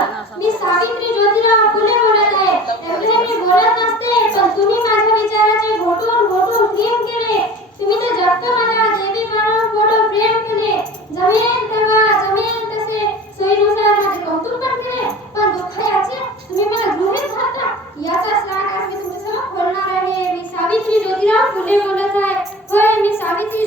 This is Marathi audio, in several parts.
मी सावित्री ज्योतिराव फुले बोलत आहे. एवढे मी बोलत नसते पण तुम्ही माझ्या विचाराचे घोटून घोटून प्रेम केले. तुम्ही तर जगत मला जेबी मानव फोडो प्रेम केले. जमेल तेव्हा जमेल तसे. सोयीनुसार माझे कौतुक पण केले. पण दुःख याचे तुम्ही मला गृहित धरता. याचा सार आज मी तुमच्यासमोर बोलणार आहे. मी सावित्री ज्योतिराव फुले बोलत आहे. होय मी सावित्री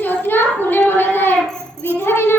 ज्योतिराव फुले बोलत आहे. विधविना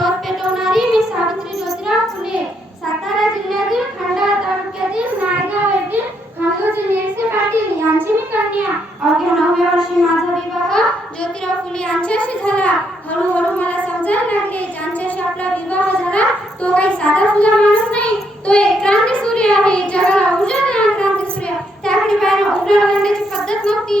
पेटवणारी मी सावित्री ज्योतिराव फुले. सातारा जिल्ह्यातील खंडाळा तालुक्यातील नायगाव येथील खानगोचे नेरसे पाटील यांची मी कन्या. अवघ्या नवव्या वर्षी माझा विवाह ज्योतिराव फुले यांच्याशी झाला. हळूहळू मला समजायला लागले ज्यांच्याशी आपला विवाह झाला तो काही साधा सुद्धा माणूस नाही. तो एक क्रांती सूर्य आहे. जगाला उजळ देणारा क्रांती सूर्य. त्याकडे बाहेर उघड्या करण्याची पद्धत नव्हती.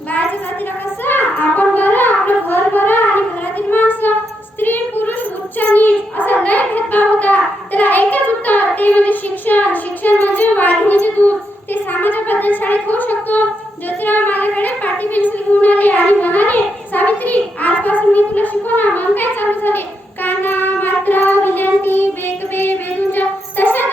बाहेरच्या जातीला कसं? आपण बरं आपलं घर बरं आणि घरातील माणसं स्त्री पुरुष उच्च नीच असा लय भेदभाव होता त्याला एकच उत्तर ते म्हणजे शिक्षण शिक्षण म्हणजे वाढवण्याचे म्हणजे दूध ते समाजाबद्दल शाळेत होऊ शकतो. ज्योतिराव माझ्याकडे पाटी पेन्सिल घेऊन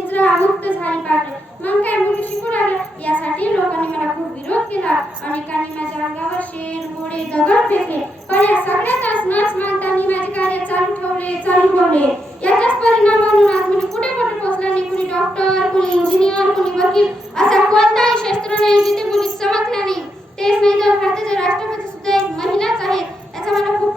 सोडून पिंजरा मुक्त झाली पाहिजे. मग काय मुली शिकून लागल्या यासाठी लोकांनी मला खूप विरोध केला. अनेकांनी माझ्या अंगावर शेर मोडे दगड फेकले. पण या सगळ्यातच मानता मी माझे कार्य चालू ठेवले चालू ठेवले. याचाच परिणाम म्हणून आज मुली कुठे कुठे पोहोचल्या नाही कुणी डॉक्टर कुणी इंजिनियर कुणी वकील असा कोणताही क्षेत्र नाही जिथे मुली चमकल्या नाही. तेच नाही तर भारताचे राष्ट्रपती सुद्धा एक महिलाच आहेत याचा मला खूप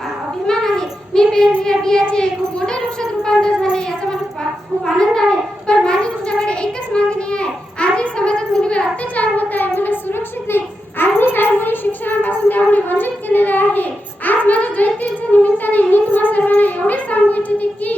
अभिमान आहे. मी पेरलेल्या बियाचे खूप मोठे वृक्षात रूपांतर झाले याचा मला खूप आ- खूप आनंद आहे पण माझी तुमच्याकडे एकच मागणी आहे आजही समाजात मुलीवर अत्याचार होत आहे मुलं सुरक्षित नाही आजही काही मुली शिक्षणापासून त्यामुळे वंचित केलेल्या आहे आज माझ्या जयंतीच्या निमित्ताने मी तुम्हा सर्वांना एवढेच सांगू इच्छिते की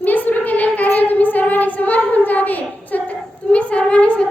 मी सुरू केलेले कार्य तुम्ही सर्वांनी समोर घेऊन जावे सत्य तुम्ही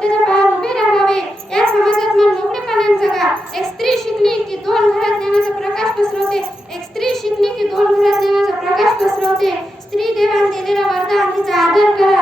सर्वांनी सत्याच्या उभे राहावे. या समाजात मन मोकळेपणाने जगा. एक स्त्री शिकली की दोन घरात ज्ञानाचा प्रकाश पसरवते. एक स्त्री शिकली की दोन घरात ज्ञानाचा प्रकाश पसरवते. स्त्री देवाने दिलेला वरदान तिचा आदर करा.